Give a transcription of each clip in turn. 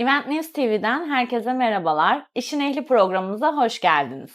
Event News TV'den herkese merhabalar. İşin Ehli programımıza hoş geldiniz.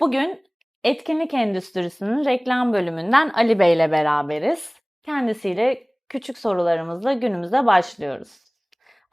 Bugün etkinlik endüstrisinin reklam bölümünden Ali Bey ile beraberiz. Kendisiyle küçük sorularımızla günümüze başlıyoruz.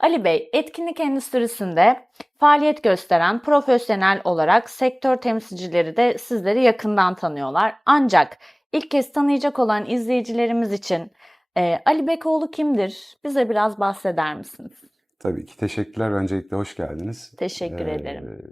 Ali Bey, etkinlik endüstrisinde faaliyet gösteren profesyonel olarak sektör temsilcileri de sizleri yakından tanıyorlar. Ancak ilk kez tanıyacak olan izleyicilerimiz için e, Ali Bekoğlu kimdir? Bize biraz bahseder misiniz? Tabii ki. Teşekkürler. Öncelikle hoş geldiniz. Teşekkür Ee, ederim.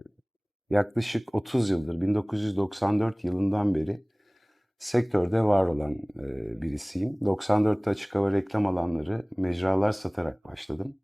yaklaşık 30 yıldır, 1994 yılından beri sektörde var olan e, birisiyim. 94'te açık hava reklam alanları, mecralar satarak başladım.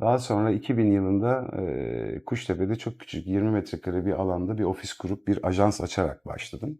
Daha sonra 2000 yılında e, Kuştepe'de çok küçük 20 metrekare bir alanda bir ofis kurup bir ajans açarak başladım.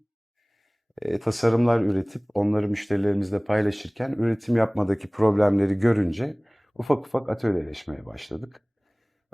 E, tasarımlar üretip onları müşterilerimizle paylaşırken üretim yapmadaki problemleri görünce ufak ufak atölyeleşmeye başladık.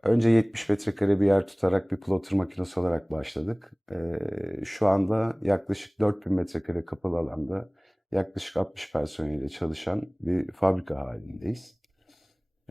Önce 70 metrekare bir yer tutarak bir plotter makinesi olarak başladık. Ee, şu anda yaklaşık 4000 metrekare kapalı alanda yaklaşık 60 personeliyle çalışan bir fabrika halindeyiz.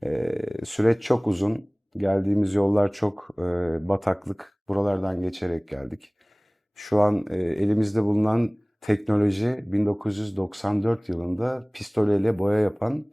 Ee, süreç çok uzun. Geldiğimiz yollar çok e, bataklık. Buralardan geçerek geldik. Şu an e, elimizde bulunan teknoloji 1994 yılında pistoleyle boya yapan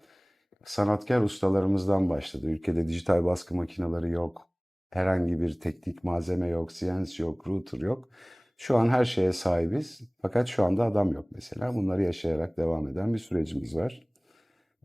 sanatkar ustalarımızdan başladı. Ülkede dijital baskı makineleri yok. Herhangi bir teknik malzeme yok, CNC yok, router yok. Şu an her şeye sahibiz. Fakat şu anda adam yok mesela. Bunları yaşayarak devam eden bir sürecimiz var.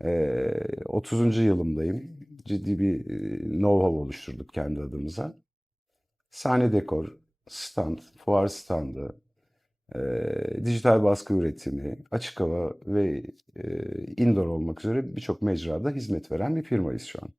Ee, 30. yılımdayım. Ciddi bir e, know-how oluşturduk kendi adımıza. Sahne dekor, stand, fuar standı, dijital baskı üretimi, açık hava ve indoor olmak üzere birçok mecrada hizmet veren bir firmayız şu an.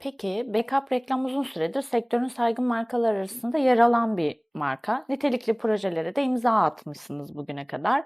Peki, Backup Reklam uzun süredir sektörün saygın markalar arasında yer alan bir marka. Nitelikli projelere de imza atmışsınız bugüne kadar.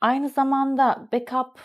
Aynı zamanda Backup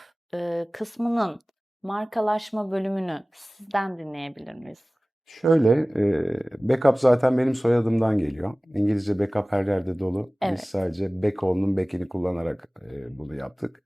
kısmının markalaşma bölümünü sizden dinleyebilir miyiz? Şöyle, e, backup zaten benim soyadımdan geliyor. İngilizce backup her yerde dolu. Biz Evet. sadece backhoe'nun back'ini kullanarak e, bunu yaptık.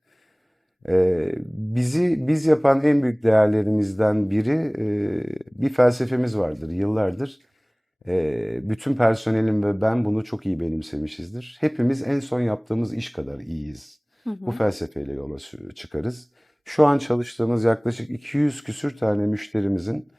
E, bizi biz yapan en büyük değerlerimizden biri e, bir felsefemiz vardır yıllardır. E, bütün personelim ve ben bunu çok iyi benimsemişizdir. Hepimiz en son yaptığımız iş kadar iyiyiz. Hı Bu hı. felsefeyle yola sü- çıkarız. Şu an çalıştığımız yaklaşık 200 küsür tane müşterimizin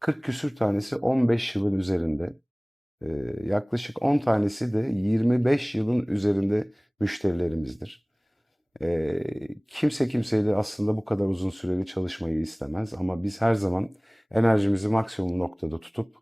40 küsür tanesi 15 yılın üzerinde. Yaklaşık 10 tanesi de 25 yılın üzerinde müşterilerimizdir. Kimse kimseyle aslında bu kadar uzun süreli çalışmayı istemez ama biz her zaman enerjimizi maksimum noktada tutup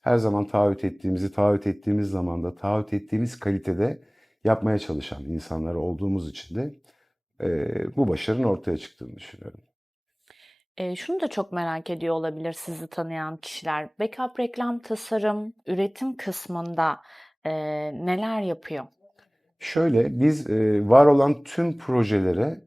her zaman taahhüt ettiğimizi taahhüt ettiğimiz zamanda taahhüt ettiğimiz kalitede yapmaya çalışan insanlar olduğumuz için de bu başarının ortaya çıktığını düşünüyorum. Ee, şunu da çok merak ediyor olabilir sizi tanıyan kişiler. Backup reklam tasarım, üretim kısmında e, neler yapıyor? Şöyle, biz e, var olan tüm projelere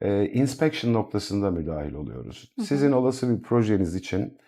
e, inspection noktasında müdahil oluyoruz. Hı hı. Sizin olası bir projeniz için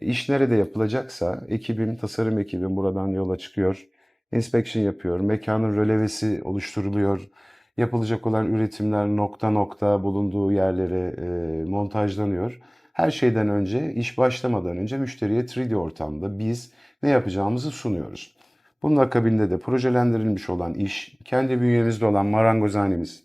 iş nerede yapılacaksa ekibim, tasarım ekibim buradan yola çıkıyor, inspection yapıyor, mekanın rölevesi oluşturuluyor, yapılacak olan üretimler nokta nokta bulunduğu yerlere e, montajlanıyor. Her şeyden önce, iş başlamadan önce müşteriye 3D ortamda biz ne yapacağımızı sunuyoruz. Bunun akabinde de projelendirilmiş olan iş, kendi bünyemizde olan marangozhanemiz,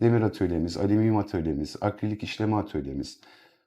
demir atölyemiz, alüminyum atölyemiz, akrilik işleme atölyemiz,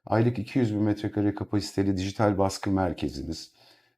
aylık 200 bin metrekare kapasiteli dijital baskı merkezimiz,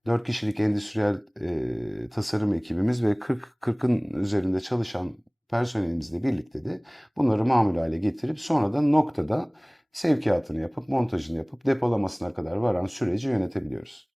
4 kişilik endüstriyel e, tasarım ekibimiz ve 40 40'ın üzerinde çalışan personelimizle birlikte de bunları mamul hale getirip sonra da noktada sevkiyatını yapıp montajını yapıp depolamasına kadar varan süreci yönetebiliyoruz.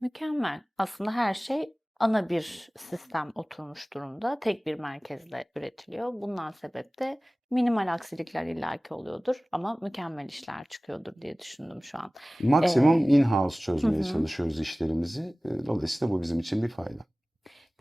Mükemmel. Aslında her şey ana bir sistem oturmuş durumda. Tek bir merkezle üretiliyor. Bundan sebep de minimal aksilikler illaki oluyordur ama mükemmel işler çıkıyordur diye düşündüm şu an. Maksimum Ee, in-house çözmeye hı. çalışıyoruz işlerimizi. E, Dolayısıyla bu bizim için bir fayda.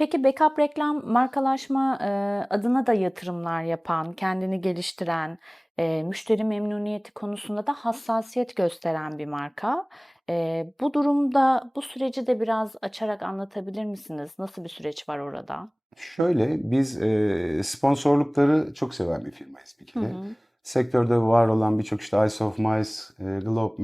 Peki backup reklam markalaşma e, adına da yatırımlar yapan, kendini geliştiren, e, müşteri memnuniyeti konusunda da hassasiyet gösteren bir marka. E, bu durumda bu süreci de biraz açarak anlatabilir misiniz? Nasıl bir süreç var orada? Şöyle biz e, sponsorlukları çok seven bir firmayız bir Hı kere. hı. Sektörde var olan birçok işte Eyes of Mice, e, Globe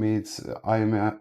Meets,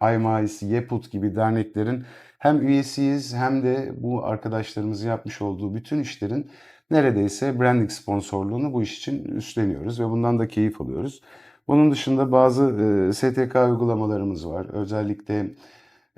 iMice, Yeput gibi derneklerin hem üyesiyiz hem de bu arkadaşlarımızın yapmış olduğu bütün işlerin neredeyse branding sponsorluğunu bu iş için üstleniyoruz ve bundan da keyif alıyoruz. Bunun dışında bazı e, STK uygulamalarımız var. Özellikle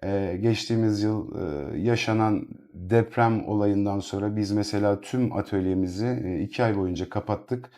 e, geçtiğimiz yıl yaşanan deprem olayından sonra biz mesela tüm atölyemizi iki ay boyunca kapattık.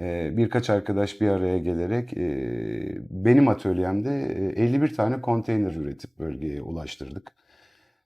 E, birkaç arkadaş bir araya gelerek e, benim atölyemde e, 51 tane konteyner üretip bölgeye ulaştırdık.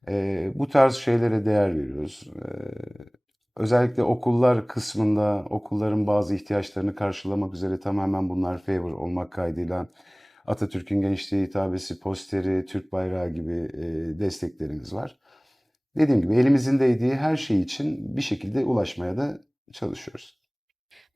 E, bu tarz şeylere değer veriyoruz. E, özellikle okullar kısmında okulların bazı ihtiyaçlarını karşılamak üzere tamamen bunlar favor olmak kaydıyla Atatürk'ün gençliğe hitabesi, posteri, Türk bayrağı gibi e, desteklerimiz var. Dediğim gibi elimizin değdiği her şey için bir şekilde ulaşmaya da çalışıyoruz.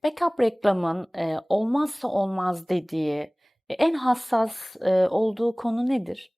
Backup reklamın e, olmazsa olmaz dediği, e, en hassas e, olduğu konu nedir?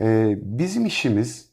E, bizim işimiz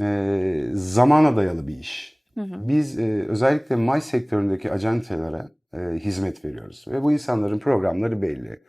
e, zamana dayalı bir iş. Hı hı. Biz e, özellikle may sektöründeki acentelere e, hizmet veriyoruz ve bu insanların programları belli.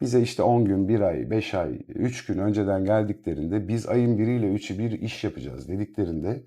Bize işte 10 gün, 1 ay, 5 ay, 3 gün önceden geldiklerinde biz ayın 1 ile 3'ü bir iş yapacağız dediklerinde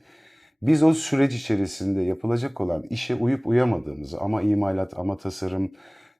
biz o süreç içerisinde yapılacak olan işe uyup uyamadığımızı ama imalat, ama tasarım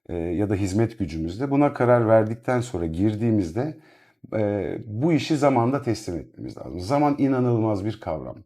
e, ya da hizmet gücümüzde buna karar verdikten sonra girdiğimizde e, bu işi zamanda teslim etmemiz lazım. Zaman inanılmaz bir kavram.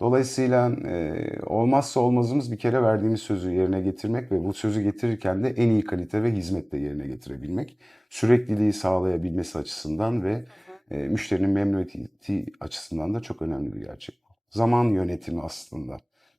Dolayısıyla e, olmazsa olmazımız bir kere verdiğimiz sözü yerine getirmek ve bu sözü getirirken de en iyi kalite ve hizmetle yerine getirebilmek. Sürekliliği sağlayabilmesi açısından ve e, müşterinin memnuniyeti açısından da çok önemli bir gerçek. Zaman yönetimi aslında.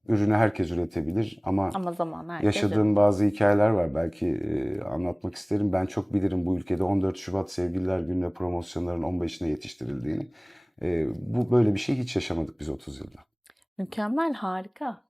Ürünü herkes üretebilir ama Ama zaman herkes yaşadığım bazı hikayeler var. Belki e, anlatmak isterim. Ben çok bilirim bu ülkede 14 Şubat Sevgililer Günü'ne promosyonların 15'ine yetiştirildiğini. E, bu böyle bir şey hiç yaşamadık biz 30 yılda. Mükemmel, harika.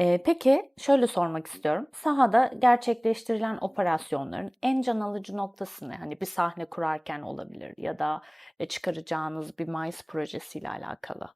Ee, peki şöyle sormak istiyorum. Sahada gerçekleştirilen operasyonların en can alıcı noktası ne? Hani bir sahne kurarken olabilir ya da e, çıkaracağınız bir MICE projesiyle alakalı.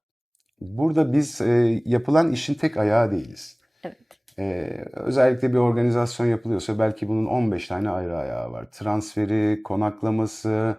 Burada biz e, yapılan işin tek ayağı değiliz. Evet. E, özellikle bir organizasyon yapılıyorsa belki bunun 15 tane ayrı ayağı var. Transferi, konaklaması,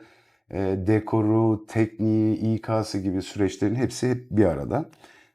e, dekoru, tekniği, İK'sı gibi süreçlerin hepsi hep bir arada.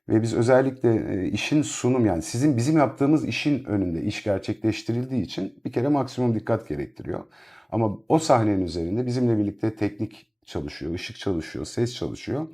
Ve biz özellikle e, işin sunum yani sizin bizim yaptığımız işin önünde iş gerçekleştirildiği için bir kere maksimum dikkat gerektiriyor. Ama o sahnenin üzerinde bizimle birlikte teknik çalışıyor, ışık çalışıyor, ses çalışıyor.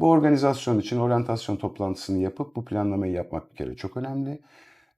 Bu organizasyon için oryantasyon toplantısını yapıp bu planlamayı yapmak bir kere çok önemli.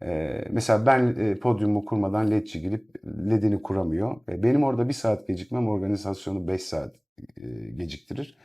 Ee, mesela ben e, podyumu kurmadan ledçi girip ledini kuramıyor. E, benim orada bir saat gecikmem organizasyonu 5 saat e, geciktirir.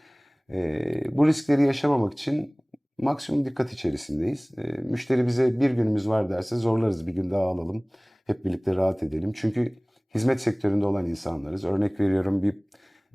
E, bu riskleri yaşamamak için maksimum dikkat içerisindeyiz. E, müşteri bize bir günümüz var derse zorlarız bir gün daha alalım. Hep birlikte rahat edelim. Çünkü hizmet sektöründe olan insanlarız. Örnek veriyorum bir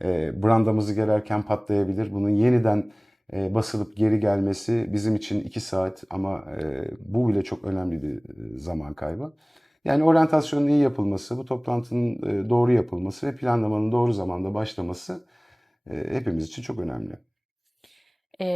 e, brandamızı gererken patlayabilir. Bunun yeniden e, basılıp geri gelmesi bizim için 2 saat ama e, bu bile çok önemli bir e, zaman kaybı. Yani oryantasyonun iyi yapılması, bu toplantının doğru yapılması ve planlamanın doğru zamanda başlaması hepimiz için çok önemli.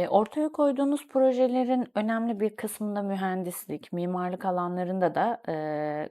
Ortaya koyduğunuz projelerin önemli bir kısmında mühendislik, mimarlık alanlarında da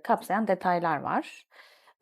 kapsayan detaylar var.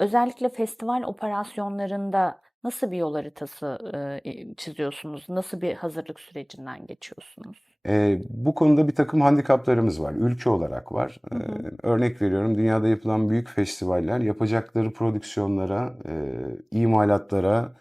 Özellikle festival operasyonlarında nasıl bir yol haritası e, çiziyorsunuz? Nasıl bir hazırlık sürecinden geçiyorsunuz? E, bu konuda bir takım handikaplarımız var. Ülke olarak var. Hı hı. E, örnek veriyorum dünyada yapılan büyük festivaller yapacakları prodüksiyonlara, e, imalatlara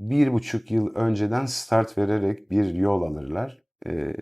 bir buçuk yıl önceden start vererek bir yol alırlar. E,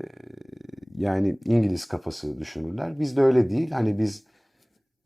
yani İngiliz kafası düşünürler. Bizde öyle değil. Hani biz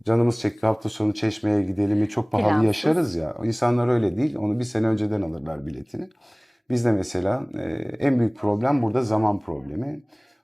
canımız çekti hafta sonu Çeşme'ye gidelim çok pahalı Plansız. yaşarız ya. İnsanlar öyle değil. Onu bir sene önceden alırlar biletini. Bizde mesela e, en büyük problem burada zaman problemi.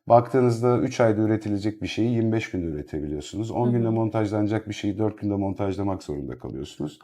Baktığınızda 3 ayda üretilecek bir şeyi 25 günde üretebiliyorsunuz. 10 Hı günde montajlanacak bir şeyi 4 günde montajlamak zorunda kalıyorsunuz.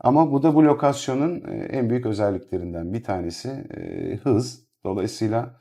Ama bu da bu lokasyonun e, en büyük özelliklerinden bir tanesi e, hız. Dolayısıyla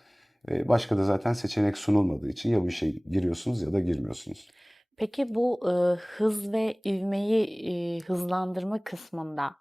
e, başka da zaten seçenek sunulmadığı için ya bir şey giriyorsunuz ya da girmiyorsunuz. Peki bu e, hız ve ivmeyi e, hızlandırma kısmında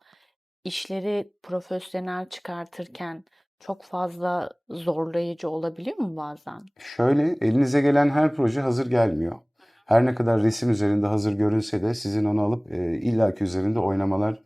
işleri profesyonel çıkartırken çok fazla zorlayıcı olabiliyor mu bazen? Şöyle elinize gelen her proje hazır gelmiyor. her ne kadar resim üzerinde hazır görünse de sizin onu alıp e, illaki üzerinde oynamalar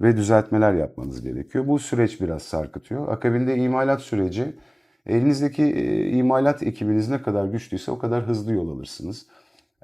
ve düzeltmeler yapmanız gerekiyor. Bu süreç biraz sarkıtıyor. Akabinde imalat süreci elinizdeki e, imalat ekibiniz ne kadar güçlüyse o kadar hızlı yol alırsınız.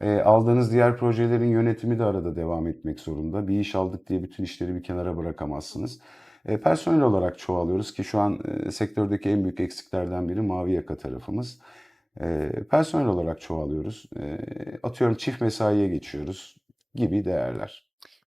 E, aldığınız diğer projelerin yönetimi de arada devam etmek zorunda. Bir iş aldık diye bütün işleri bir kenara bırakamazsınız. E, personel olarak çoğalıyoruz ki şu an e, sektördeki en büyük eksiklerden biri mavi yaka tarafımız. E, personel olarak çoğalıyoruz. E, atıyorum çift mesaiye geçiyoruz gibi değerler.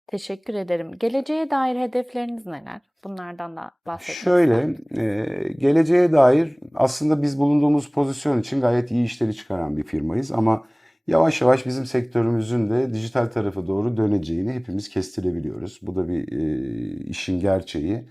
Teşekkür ederim. Geleceğe dair hedefleriniz neler? Bunlardan da bahsetmek Şöyle, e, geleceğe dair aslında biz bulunduğumuz pozisyon için gayet iyi işleri çıkaran bir firmayız ama yavaş yavaş bizim sektörümüzün de dijital tarafa doğru döneceğini hepimiz kestirebiliyoruz. Bu da bir e, işin gerçeği.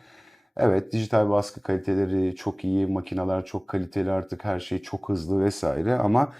Evet, dijital baskı kaliteleri çok iyi, makineler çok kaliteli artık her şey çok hızlı vesaire ama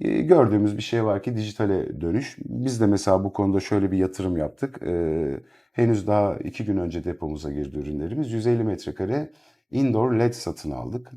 e, gördüğümüz bir şey var ki dijitale dönüş. Biz de mesela bu konuda şöyle bir yatırım yaptık. E, henüz daha iki gün önce depomuza girdi ürünlerimiz. 150 metrekare indoor LED satın aldık.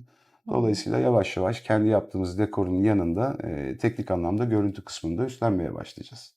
Dolayısıyla yavaş yavaş kendi yaptığımız dekorun yanında e, teknik anlamda görüntü kısmında üstlenmeye başlayacağız.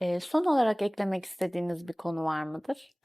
E, son olarak eklemek istediğiniz bir konu var mıdır?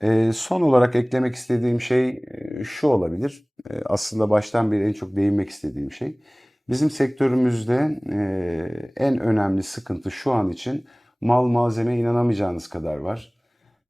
E, son olarak eklemek istediğim şey e, şu olabilir. E, aslında baştan beri en çok değinmek istediğim şey. Bizim sektörümüzde e, en önemli sıkıntı şu an için mal malzeme inanamayacağınız kadar var.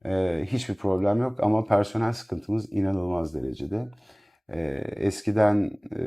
E, hiçbir problem yok ama personel sıkıntımız inanılmaz derecede. E, eskiden e,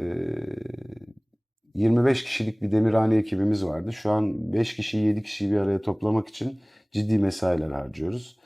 25 kişilik bir demirhane ekibimiz vardı. Şu an 5 kişiyi 7 kişiyi bir araya toplamak için ciddi mesailer harcıyoruz.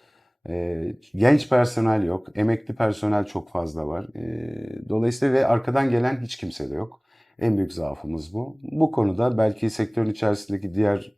E, genç personel yok, emekli personel çok fazla var. E, dolayısıyla ve arkadan gelen hiç kimse de yok. En büyük zaafımız bu. Bu konuda belki sektörün içerisindeki diğer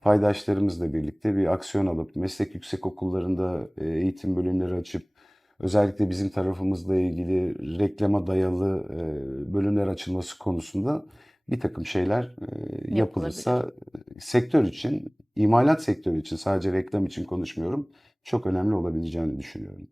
paydaşlarımızla birlikte bir aksiyon alıp meslek yüksek okullarında e, eğitim bölümleri açıp özellikle bizim tarafımızla ilgili reklama dayalı e, bölümler açılması konusunda bir takım şeyler e, yapılırsa sektör için, imalat sektörü için sadece reklam için konuşmuyorum çok önemli olabileceğini düşünüyorum.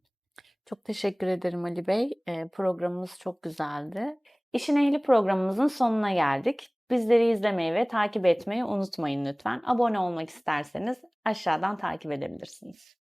Çok teşekkür ederim Ali Bey. E, programımız çok güzeldi. İşin Ehli programımızın sonuna geldik. Bizleri izlemeyi ve takip etmeyi unutmayın lütfen. Abone olmak isterseniz aşağıdan takip edebilirsiniz.